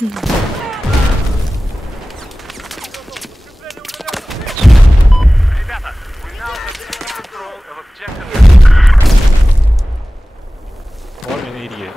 What an idiot.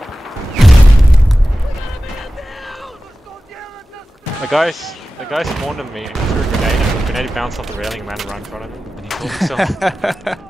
The guy's the guy spawned on me and he threw a grenade and the grenade bounced off the railing and ran right in front of him and he killed himself.